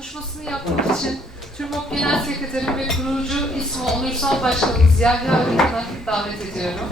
konuşmasını yapmak için TÜRMOP Genel Sekreterim ve kurucu ismi Onursal Başkanımız Yahya Arıkan'a davet ediyorum.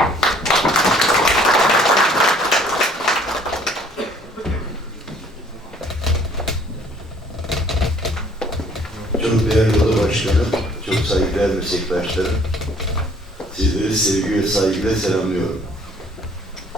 Çok değerli oda başkanım, çok saygıdeğer meslektaşlarım. Sizleri sevgi ve saygıyla selamlıyorum.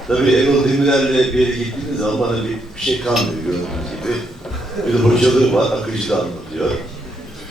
Tabii Erol Demirer'le bir yere gittiğiniz zaman bana bir, bir şey kalmıyor gördüğünüz gibi. Bir de hocalığı var, akıcı anlatıyor.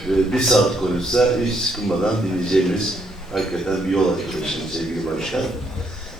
Ve bir saat konuşsa hiç sıkılmadan dinleyeceğimiz hakikaten bir yol arkadaşım sevgili başkan.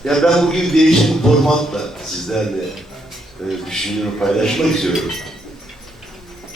Ya ben bugün değişik formatla sizlerle e, düşüncemi paylaşmak istiyorum.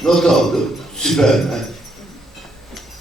Not aldım. Süpermen,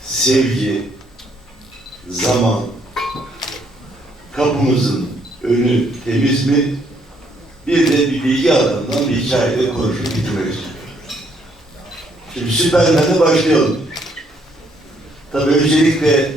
sevgi, zaman, kapımızın önü temiz mi? Bir de bir bilgi alanından bir hikayeyle konuşup bitirmek istiyorum. Şimdi Süpermen'e başlayalım. Tabii öncelikle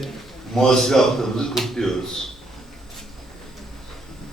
muhasebe haftamızı kutluyoruz.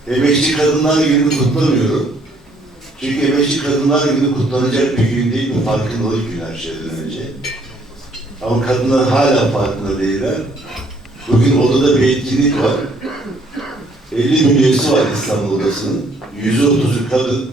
Emekçi Kadınlar Günü'nü kutlamıyorum. Çünkü Emekçi Kadınlar Günü kutlanacak bir gün değil, bu farkındalık günü her şeyden önce. Ama kadınlar hala farkında değiller. Bugün odada bir etkinlik var. 50 bin üyesi var İstanbul Odası'nın. %30'u kadın.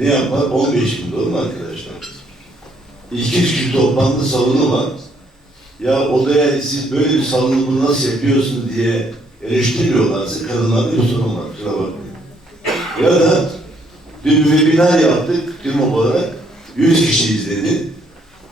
Ne yapar? 15 bin mu arkadaşlar? İki üç gün toplantı salonu var. Ya odaya siz böyle bir salonu nasıl yapıyorsunuz diye eleştiriyorlarsa kadınlarda bir sorun var. Kusura bakmayın. Ya da bir webinar yaptık tüm olarak. 100 kişi izledi.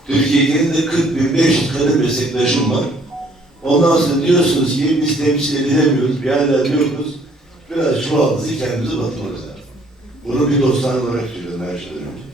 Türkiye'nin de 40 bin 500 kadın meslektaşım var. Ondan sonra diyorsunuz ki biz temsil edilemiyoruz, bir yerlerde yokuz. Biraz çuvaldızı kendimize batırmak lazım. Bunu bir dostlar olarak söylüyorum her şeyden önce.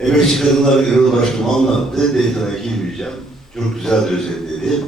Emekçi Kadınlar Günü Başkanım anlattı, detayına girmeyeceğim. Çok güzel özetledi.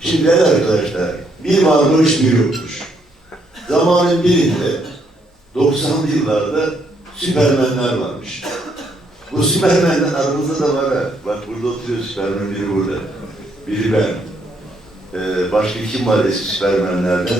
Şimdi arkadaşlar, bir varmış bir yokmuş. Zamanın birinde 90'lı yıllarda süpermenler varmış. Bu süpermenler aramızda da var. Bak burada oturuyor süpermen biri burada. Biri ben. Ee, başka kim var eski süpermenlerden?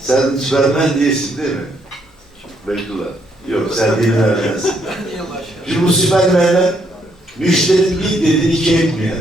Sen süpermen değilsin değil mi? Beytullah. Yok sen değillerdensin. Şimdi bu süpermenler müşterinin bir dediğini iki etmeyen,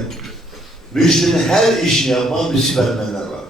müşterinin her işini yapan bir süpermenler var.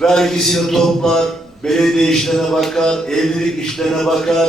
Vergisini toplar, belediye işlerine bakar, evlilik işlerine bakar,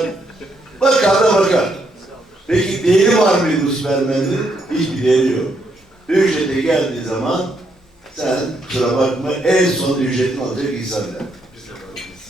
bakar da bakar. Peki değeri var mıydı bu süpermenlerin? Hiçbir değeri yok. Ücrete geldiği zaman sen kusura bakma en son ücretini alacak insanlar.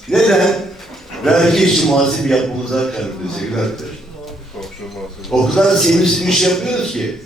Neden? Vergi için muhasebe yapmamıza kalkıyor sevgili arkadaşlar. O kadar sevimsiz bir iş yapıyoruz ki.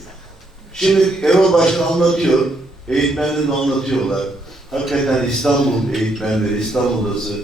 Şimdi Erol Başkan anlatıyor, eğitmenlerini anlatıyorlar. Hakikaten İstanbul eğitmenleri, İstanbul'dası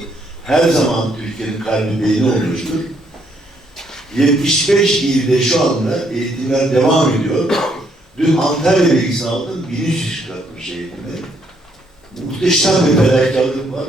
her zaman Türkiye'nin kalbi beyni olmuştur. 75 ilde şu anda eğitimler devam ediyor. Dün Antalya bilgisini aldım, 1300 çıkartmış eğitimi. Muhteşem bir fedakarlık var.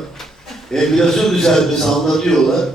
Enflasyon düzeltmesi anlatıyorlar.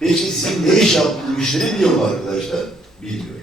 Peki sizin ne iş yaptığını müşteri biliyor mu arkadaşlar? Bilmiyor.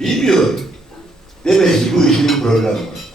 Bilmiyor. Demek ki bu işte bir problem var.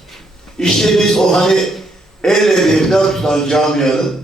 İşte biz o hani elle defter tutan camianın,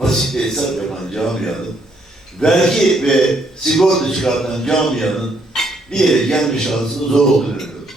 basit hesap yapan camianın, vergi ve sigorta çıkartan camianın bir yere gelme şansının zor görüyoruz.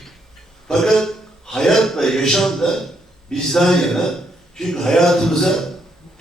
Fakat hayat ve yaşam da bizden yana. Çünkü hayatımıza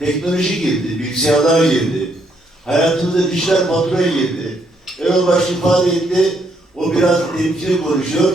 teknoloji girdi, bilgisayarlar girdi. Hayatımıza dijital fatura girdi. Erol Baş ifade etti, o biraz temkili konuşuyor.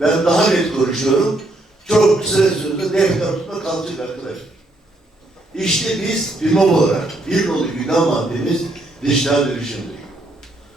Ben daha net konuşuyorum. Çok kısa sürede defter tutma kalacak arkadaşlar. İşte biz firmam olarak bir nolu gündem maddemiz dijital dönüşümdür.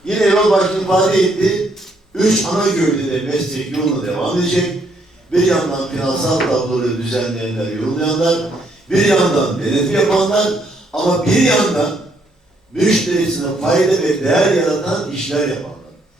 Yine Erol Başkan ifade etti. Üç ana gövdede meslek yoluna devam edecek. Bir yandan finansal tabloları düzenleyenler, yorumlayanlar, bir yandan denetim yapanlar ama bir yandan müşterisine fayda ve değer yaratan işler yapanlar.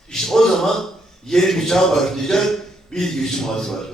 İşte o zaman yeni bir çağ başlayacak bilgi için arkadaşlar.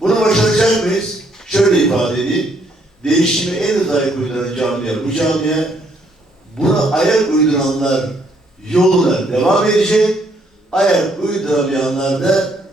Bunu başaracak mıyız? Şöyle ifade edeyim. Değişimi en hızlı ayak uyduran camiye, bu camiye buna ayak uyduranlar yoluna devam edecek. Ayak uyduramayanlar da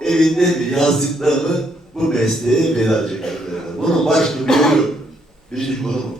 evinde bir yazdıklarını bu mesleğe arkadaşlar. Bunun yolu yok. Birinci konu bu.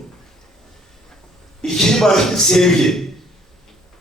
İkinci başlık sevgi.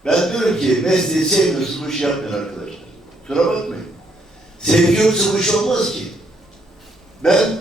Ben diyorum ki mesleği sevmiyorsun bu işi yapmayın arkadaşlar. Kusura bakmayın. Sevgi yoksa bu iş olmaz ki. Ben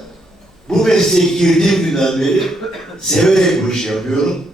bu mesleğe girdiğim günden beri severek bu işi yapıyorum.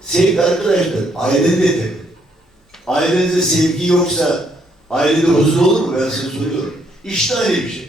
Sevgi arkadaşlar, ailenin de. Ailenizde sevgi yoksa ailede huzur olur mu? Ben size soruyorum. İşte aynı bir şey.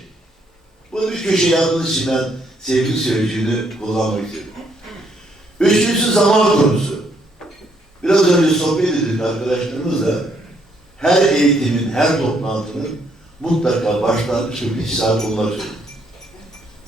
Bunu bir köşe yaptığınız için ben sevgi sözcüğünü kullanmak istiyorum. Üçüncüsü zaman konusu. Biraz önce sohbet edildik arkadaşlarımızla. Her eğitimin, her toplantının mutlaka başlangıç ve bir saat olmak.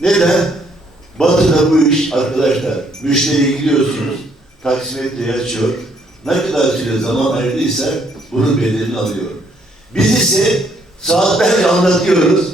Neden? Batı'da bu iş arkadaşlar, müşteriye gidiyorsunuz, taksimetre açıyor. Ne kadar süre zaman ayırdıysa bunun bedelini alıyor. Biz ise saatlerce anlatıyoruz,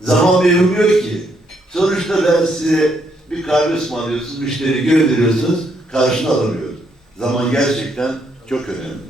zaman verilmiyor ki. Sonuçta ben size bir kahve ısmarlıyorsunuz, müşteri gönderiyorsunuz, karşını alamıyor. Zaman gerçekten çok önemli.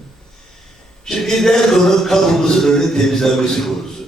Şimdi diğer konu kapımızın önünün temizlenmesi konusu.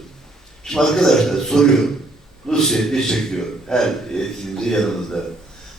Şimdi arkadaşlar soruyorum. Nusret teşekkür Her eğitimimizde yanımızda.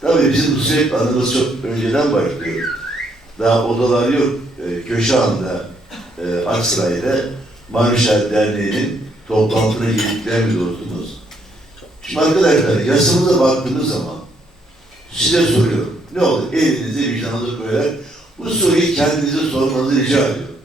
Tabii bizim Nusret anımız çok önceden başlıyor. Daha odalar yok. Ee, Köşehan'da, e, Aksaray'da Marşal Derneği'nin toplantına girdikleri bir dostumuz. Şimdi arkadaşlar yasamıza baktığınız zaman size soruyorum. Ne olur elinizi vicdanınıza koyarak bu soruyu kendinize sormanızı rica ediyorum.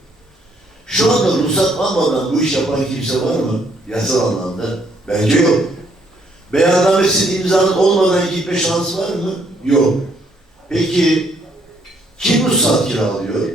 Şu anda ruhsat almadan bu iş yapan kimse var mı? Yasal anlamda. Bence yok. Beyannamesinin imzanın olmadan gitme şansı var mı? Yok. Peki kim ruhsat kiralıyor?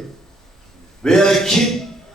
Veya kim?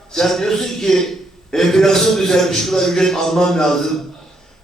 Sen diyorsun ki enflasyon düzelmiş kadar ücret almam lazım.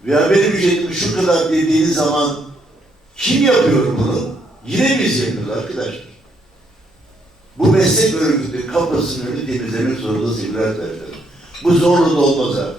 Veya benim ücretim şu kadar dediğiniz zaman kim yapıyor bunu? Yine biz yapıyoruz arkadaşlar. Bu meslek örgütü kapısının önünü temizlemek zorunda sevgili arkadaşlar. Bu zorlu da olmaz ha.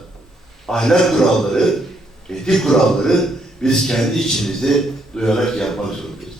Ahlak kuralları, etik kuralları biz kendi içimizde duyarak yapmak zorundayız.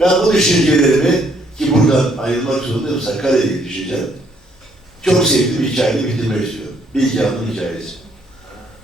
Ben bu düşüncelerimi ki buradan ayrılmak zorundayım Sakarya'ya düşeceğim. Çok sevdiğim hikayeyi bitirmek istiyorum. Bilgi Hanım'ın hikayesi.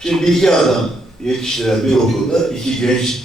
Şimdi Bilgi Adam yetiştiren bir okulda iki genç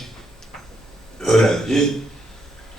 öğrenci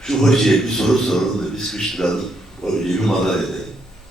şu hocaya bir soru soralım da biz kıştıralım. Hocayı bir madar edelim.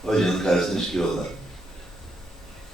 Hocanın karşısına çıkıyorlar.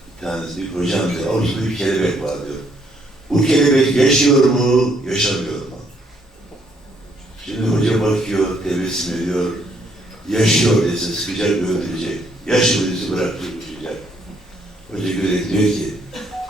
Bir tanesi diyor, hocam diyor, avucunda bir kelebek var diyor. Bu kelebek yaşıyor mu, yaşamıyor mu? Şimdi hoca bakıyor, tebessüm ediyor. Yaşıyor dese sıkacak ve öldürecek. Bırakıp uçacak. Hoca göre diyor ki,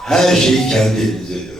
her şeyi kendi elinize.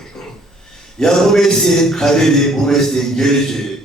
Ya bu mesleğin kaderi, bu mesleğin geleceği,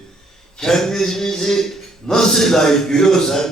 kendimizi nasıl layık görüyorsak,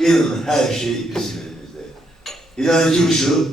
inanın her şey bizim elimizde. İnancım şu,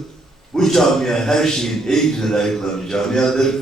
bu camia her şeyin en güzel bir camiadır.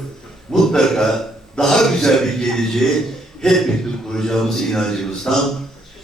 Mutlaka daha güzel bir geleceği hep birlikte kuracağımız inancımızdan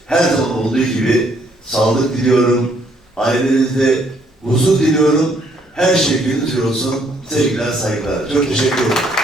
her zaman olduğu gibi sağlık diliyorum. Ailenizde huzur diliyorum. Her şey gönlünüzce olsun. Sevgiler, saygılar. Çok teşekkür ederim.